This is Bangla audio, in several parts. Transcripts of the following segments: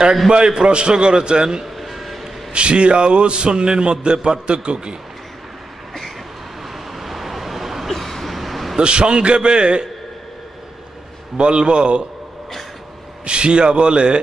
এক ভাই প্রশ্ন করেছেন শিয়া ও সুন্নির মধ্যে পার্থক্য কি? তো সংক্ষেপে বলব, শিয়া বলে,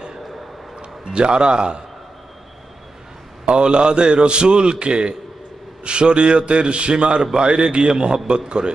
যারা আওলাদে রসুলকে শরীয়তের সীমার বাইরে গিয়ে মোহব্বত করে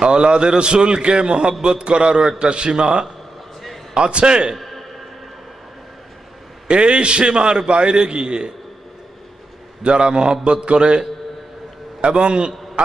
আওলাদে রসুলকে মোহব্বত করারও একটা সীমা আছে। এই সীমার বাইরে গিয়ে যারা মোহব্বত করে এবং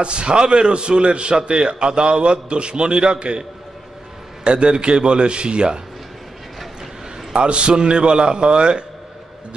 আসহাবে রসুলের সাথে আদাওয়াত দুশ্মনী রাখে এদেরকে বলে শিয়া। আর সুন্নি বলা হয়,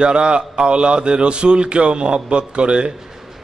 যারা আওলাদে রসুলকেও মোহব্বত করে,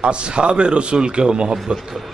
আসহাবে রসুলকেও মোহব্বত করে।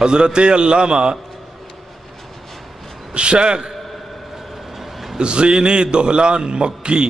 হজরত আল্লামা শেখ জিনি দোহলান মক্কি।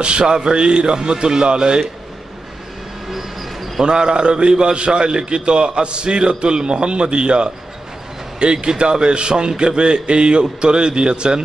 আশাফি রহমতুল্লাহ আলাই ওনার আরবি ভাষায় লিখিত আসিরতুল মোহাম্মদিয়া এই কিতাবে সংক্ষেপে এই উত্তরেই দিয়েছেন,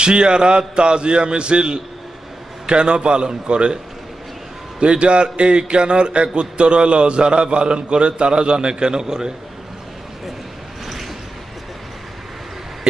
শিয়ারা তাজিয়া মিছিল কেন পালন করে? তো এটার এই কেনর এক উত্তর হলো, যারা পালন করে তারা জানে কেন করে।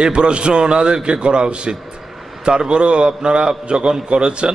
এই প্রশ্ন ওনাদেরকে করা উচিত। তারপরেও আপনারা যখন করেছেন,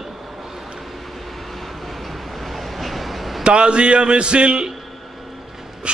তাজিয়া মিছিল,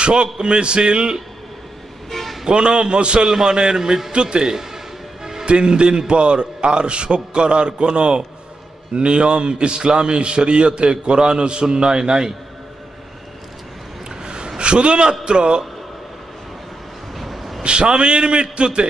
শোক মিছিল, কোন মুসলমানের মৃত্যুতে তিন দিন পর আর শোক করার কোন নিয়ম ইসলামী শরীয়তে কোরআন সুন্নায় নাই। শুধুমাত্র স্বামীর মৃত্যুতে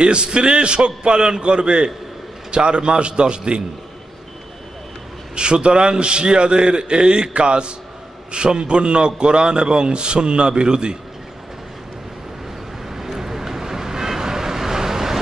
স্ত্রী শোক পালন করবে চার মাস, দশ দিন। সুতরাং শিয়াদের এই কাজ সম্পূর্ণ কোরআন এবং সুন্না বিরোধী।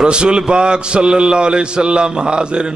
রসুল পাক সাল্লাহ সাল্লাম হাজির